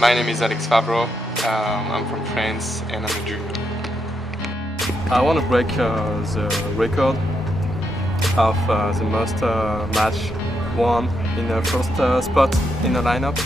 My name is Alex Favreau. Um, I'm from France and I'm a junior. I want to break uh, the record of uh, the most uh, match won in the first uh, spot in the lineup.